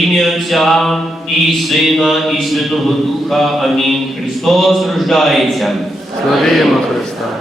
Ім'я Отця і Сина, і Святого Духа. Амінь. Христос рождається. Славімо Христа.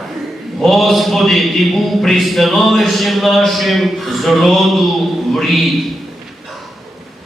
Господи, Ти був пристановищем нашим з роду в рід.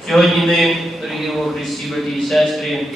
Сьогодні ми, дорогі Христі, браті і сестри,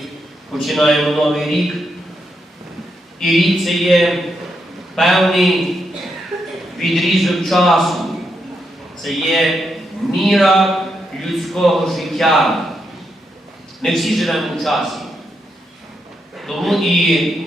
починаємо новий рік. І рік це є певний відрізок часу. Це є міра людського життя. Ми всі живемо у часі. Тому і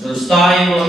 зростаємо,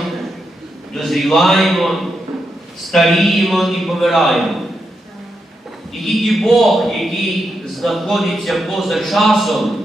дозріваємо, старіємо і помираємо. І тільки Бог, який знаходиться поза часом,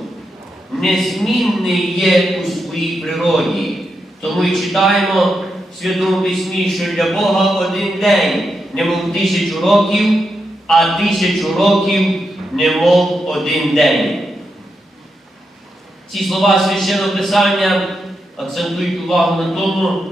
незмінний є у своїй природі. Тому і читаємо в Святому Письмі, що для Бога один день, немов тисячу років, а тисячу років, немов один день. Ці слова священного Писання акцентують увагу на тому,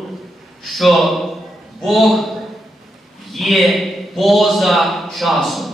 що Бог є поза часом.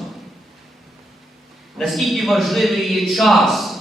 Наскільки важливий є час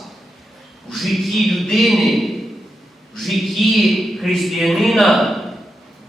в житті людини, в житті християнина,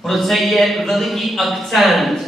про це є великий акцент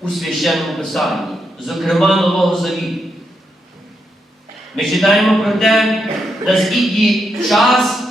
у священному писанні, зокрема Нового Завіту. Ми читаємо про те, наскільки час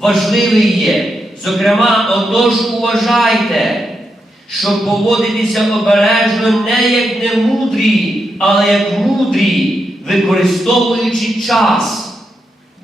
важливий є. Зокрема, отож уважайте, щоб поводитися обережно не як немудрі, але як мудрі, використовуючи час,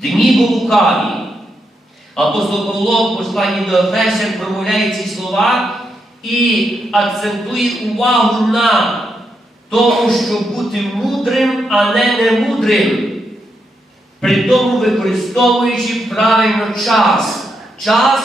дні бо лукаві. Апостол Павло в посланні до Ефесян промовляє ці слова і акцентує увагу на тому, щоб бути мудрим, а не немудрим. При тому використовуючи правильно час, час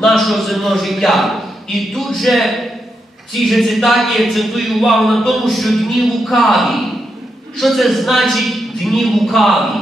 нашого земного життя. І тут же в цій же цитаті акцентує увагу на тому, що дні лукаві. Що це значить дні лукаві?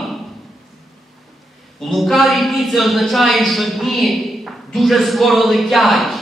Лукаві дні це означає, що дні дуже скоро летять,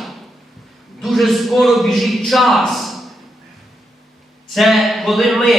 дуже скоро біжить час. Це коли ми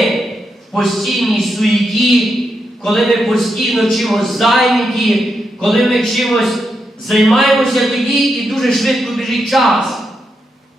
в постійній суєті, коли ми постійно чимось зайняті, коли ми чимось займаємося тоді і дуже швидко біжить час.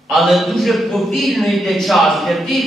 Але дуже повільно йде час для тих,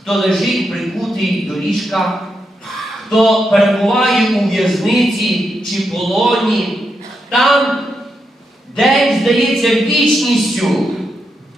хто лежить прикутий до ліжка, хто перебуває у в'язниці чи полоні. Там день здається вічністю.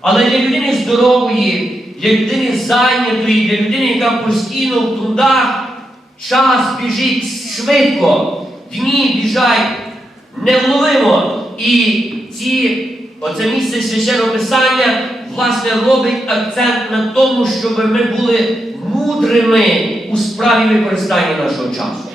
Але для людини здорової, для людини зайнятої, для людини, яка постійно в трудах, час біжить швидко, дні біжать невловимо. І ці, оце місце священного писання, власне, робить акцент на тому, щоб ми були мудрими у справі використання нашого часу.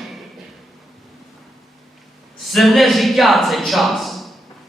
Земне життя це час.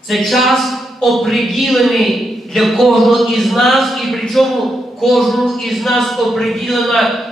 Це час оприділений для кожного із нас, і причому кожному із нас оприділена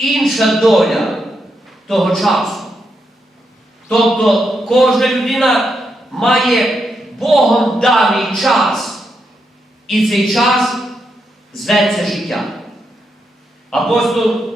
інша доля того часу. Тобто кожна людина має Богом даний час, і цей час зветься життя. Апостол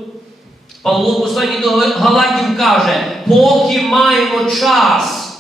Павло посланні до Галатів каже, поки маємо час,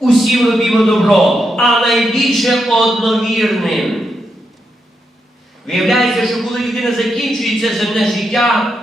усім робімо добро, а найбільше одновірним. Виявляється, що коли людина закінчується земне життя,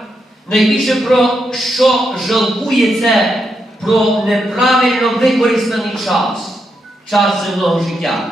найбільше про що жалкує це про неправильно використаний час, час земного життя.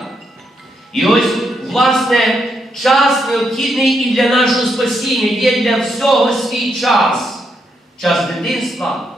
І ось, власне, час необхідний і для нашого спасіння, є для всього свій час. Час дитинства,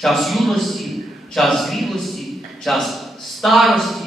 час юності, час зрілості, час старості.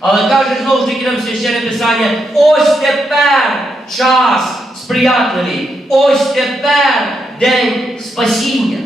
Але каже знову ж таки нам священне Писання, ось тепер час сприятливий, ось тепер день спасіння.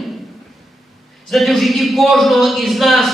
Знаєте, в житті кожного із нас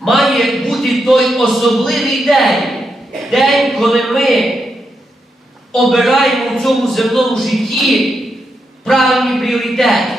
має бути той особливий день, день, коли ми обираємо в цьому земному житті правильні пріоритети,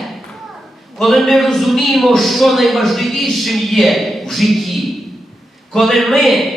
коли ми розуміємо, що найважливішим є в житті, коли ми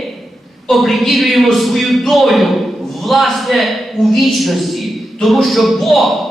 оприділюємо свою долю власне у вічності, тому що Бог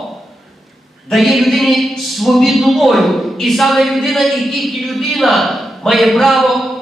дає людині свобідну волю. І саме людина, і тільки людина має право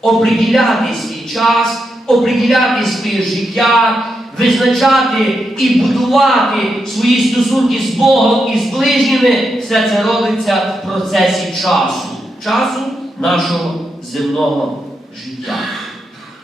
оприділяти свій час, оприділяти своє життя, визначати і будувати свої стосунки з Богом і з ближніми. Все це робиться в процесі часу, часу нашого земного життя.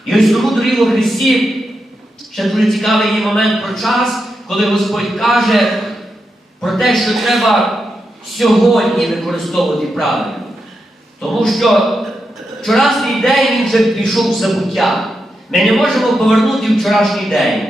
І ось тому, дорогі Христі, ще дуже цікавий є момент про час, коли Господь каже про те, що треба сьогодні використовувати правильно. Тому що вчорашній день він вже пішов в забуття. Ми не можемо повернути вчорашній день.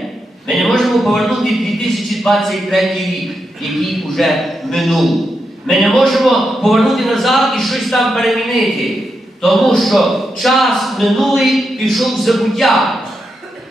Ми не можемо повернути 2023 рік, який вже минув. Ми не можемо повернути назад і щось там перемінити. Тому що час минулий пішов в забуття.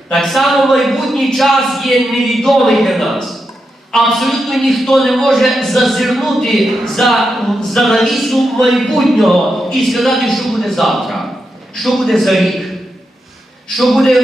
Так само майбутній час є невідомий для нас. Абсолютно ніхто не може зазирнути за, за навісу майбутнього і сказати, що буде завтра, що буде за рік, що буде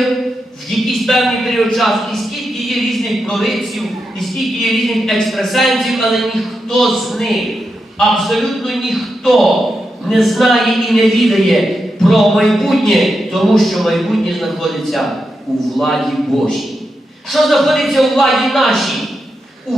в якийсь певний період часу. І скільки є різних провидців, і скільки є різних екстрасенсів, але ніхто з них, абсолютно ніхто не знає і не відає про майбутнє, тому що майбутнє знаходиться у владі Божій. Що знаходиться у владі нашій?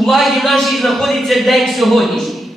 У владі нашій знаходиться день сьогоднішній.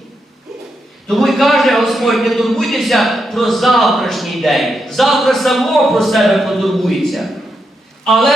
Тому й каже Господь, не турбуйтеся про завтрашній день. Завтра само про себе потурбується. Але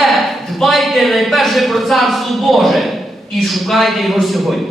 дбайте найперше про Царство Боже і шукайте його сьогодні.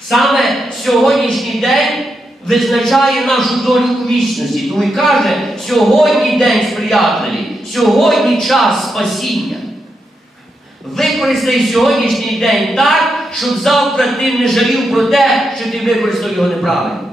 Саме сьогоднішній день визначає нашу долю у вічності. Тому й каже, сьогодні день сприятливий, сьогодні час спасіння. Використай сьогоднішній день так, щоб завтра ти не жалів про те, що ти використав його неправильно.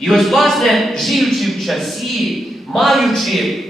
І ось, власне, живучи в часі, маючи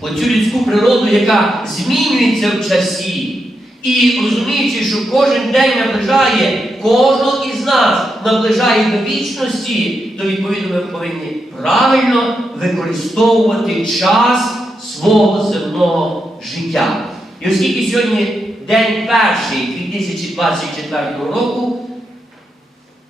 оцю людську природу, яка змінюється в часі, і розуміючи, що кожен день наближає кожного із нас, наближає до вічності, то відповідно ми повинні правильно використовувати час свого земного життя. І оскільки сьогодні день перший 2024 року,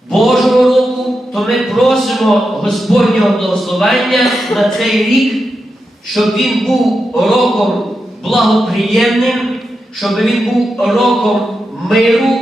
Божого року, то ми просимо Господнього благословення на цей рік, щоб він був роком благоприємним, щоб він був роком миру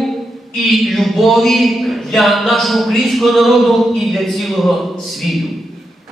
і любові для нашого українського народу і для цілого світу.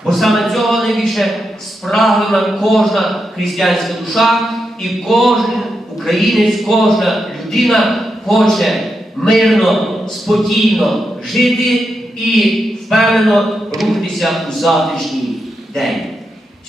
Бо саме цього найбільше спрагнена кожна християнська душа і кожен українець, кожна людина хоче мирно, спокійно жити і впевнено рухатися у завтрашній день.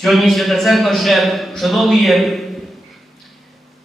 Сьогодні Свята Церква ще вшановує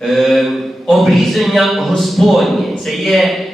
е, обрізання Господнє. Це є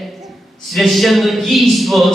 священне дійство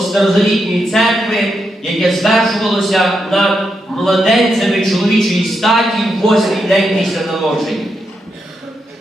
церкви, яке звершувалося над младенцями чоловічої статі в восьмий день після народження.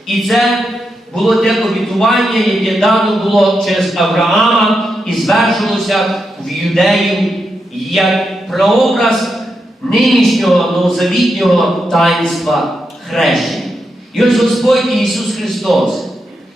І це було те обітування, яке дано було через Авраама і звершилося в юдею як прообраз нинішнього новозавітнього таїнства хрещення. І ось Господь Ісус Христос,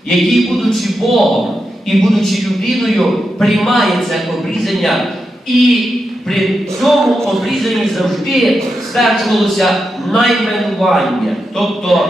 який, будучи Богом і будучи людиною, приймає це обрізання, і при цьому обрізанні завжди стверджувалося найменування. Тобто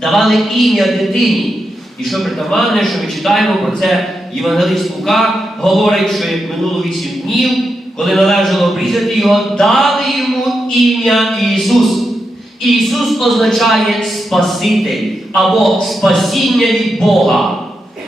давали ім'я дитині. І що притаманне, що ми читаємо про це Євангелист Лука, говорить, що як минуло вісім днів, коли належало обрізати його, дали йому ім'я Ісус. Ісус означає Спаситель або спасіння від Бога.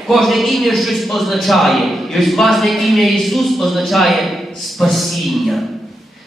Кожне ім'я щось означає. І ось власне ім'я Ісус означає спасіння.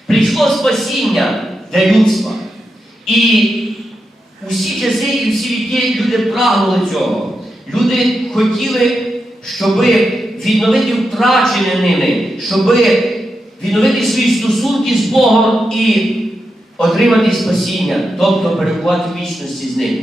Прийшло спасіння для людства. І усі часи і всі віки люди прагнули цього. Люди хотіли, щоб відновити втрачене ними, щоб відновити свої стосунки з Богом і отримати спасіння, тобто перебувати в вічності з ним.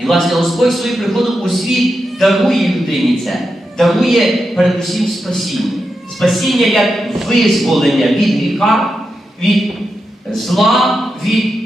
І, власне, Господь своїм приходом у світ дарує людині це, дарує передусім спасіння. Спасіння як визволення від гріха, від зла, від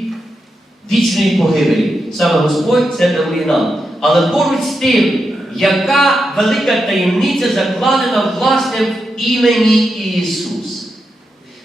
вічної погибелі. Саме Господь це дарує нам. Але поруч з тим, яка велика таємниця закладена власне в імені Ісус.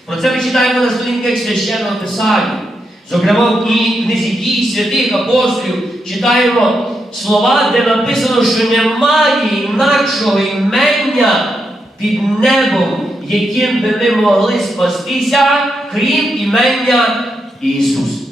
Про це ми читаємо на сторінках священного Писання. Зокрема, в книзі дій святих апостолів читаємо слова, де написано, що немає інакшого імення під небом, яким би ми могли спастися, крім імення Ісус.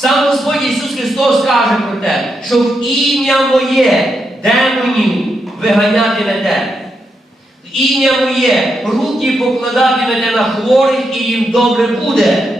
Сам Господь Ісус Христос каже про те, що в ім'я моє демонів виганяти не те. В ім'я моє руки покладатимете на хворих і їм добре буде.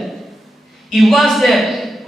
І, власне, е,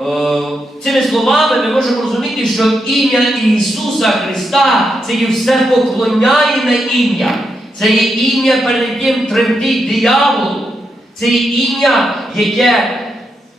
цими словами ми можемо розуміти, що ім'я Ісуса Христа це є все поклоняєне ім'я. Це є ім'я, перед яким тремтить диявол. Це є ім'я, яке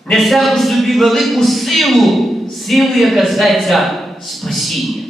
несе у собі велику силу, силу, яка зветься спасіння.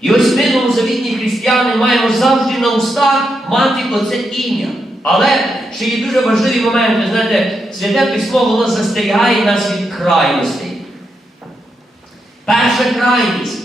І ось ми, новозавітні християни, маємо завжди на устах мати оце ім'я. Але ще є дуже важливий момент, ви знаєте, святе письмо воно застерігає нас від крайностей. Перша крайність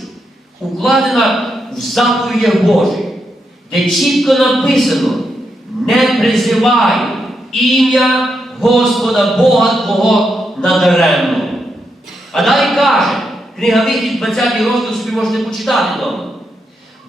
укладена в заповідях Божих, де чітко написано: не призивай ім'я Господа Бога Твого надаремно. А далі каже, книга Вихід, 20 розділ собі можете почитати вдома.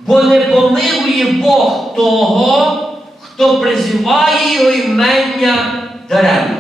Бо не помилує Бог того, хто призиває його імення даремно.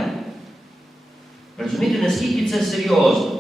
Розумієте, наскільки це серйозно?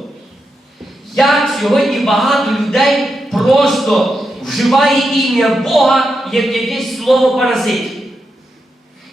Як сьогодні багато людей просто вживає ім'я Бога як якесь слово паразит.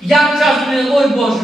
Як часто ми, ой Боже,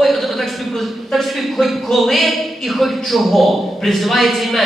ой, от- так собі, так собі хоч коли і хоч чого призивається ім'я.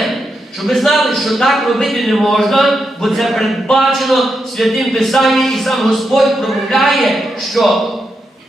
Щоб ви знали, що так робити не можна, бо це передбачено святим Писанням, і сам Господь промовляє, що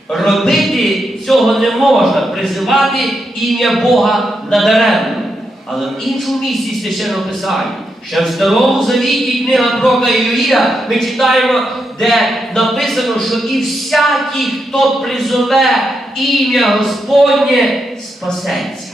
робити цього не можна, призивати ім'я Бога надаремно. Але в іншому місці священного Писання, ще в Старому Завіті книга Прока Іоїля, ми читаємо, де написано, що і всякий, хто призове ім'я Господнє, спасеться.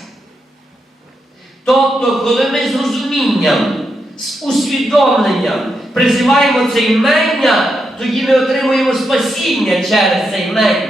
Тобто, коли ми з розумінням, з усвідомленням призиваємо це імення, тоді ми отримуємо спасіння через це імення.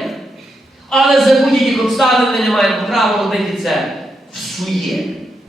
Але за будь-яких обставин ми не маємо права робити це в сує,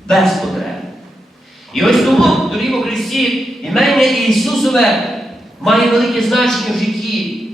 без потреби. І ось тому, дорогі у Христі, імення Ісусове має велике значення в житті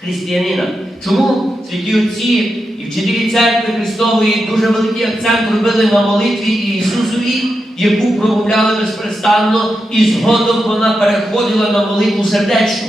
християнина. Чому святі отці і вчителі церкви Христової дуже великий акцент робили на молитві Ісусові, яку промовляли безперестанно, і згодом вона переходила на молитву сердечну.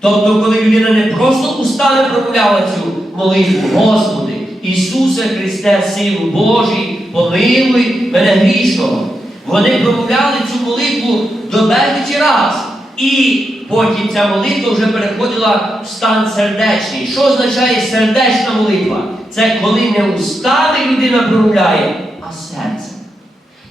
Тобто, коли людина не просто устами промовляла цю молитву, Господи, Ісусе Христе, Сину Божий, помилуй мене грішного. Вони промовляли цю молитву до безлічі раз. І потім ця молитва вже переходила в стан сердечний. Що означає сердечна молитва? Це коли не устами людина промовляє, а серцем.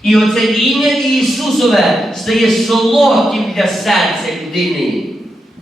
І оце ім'я Ісусове стає солодким для серця людини.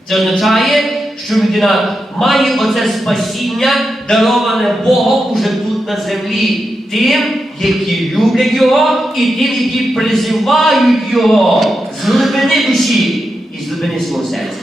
Це означає, що людина має оце спасіння, дароване Богом уже тут на землі, тим, які люблять Його, і тим, які призивають Його з глибини душі глибини свого серця.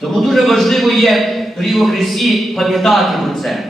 Тому дуже важливо є у Христі пам'ятати про це.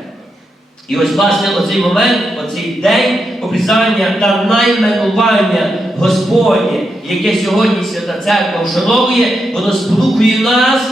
І ось, власне, оцей момент, оцей день обрізання та найменування Господнє, яке сьогодні Свята Церква вшановує, воно спонукує нас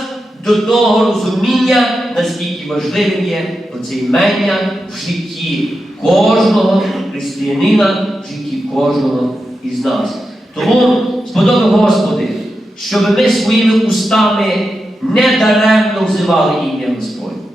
до того розуміння, наскільки важливим є оце імення в житті кожного християнина, в житті кожного із нас. Тому сподоби Господи, щоб ми своїми устами не даремно взивали ім'я Господнє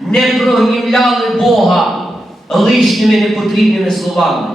не прогнівляли Бога лишніми непотрібними словами,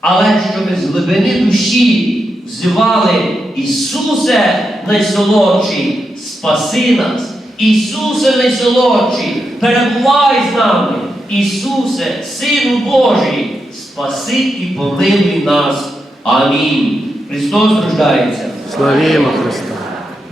але щоб з глибини душі взивали Ісусе найсолодший, спаси нас, Ісусе найсолодший, перебувай з нами, Ісусе, Сину Божий, спаси і помилуй нас. Амінь. Христос рождається. Славімо Христа.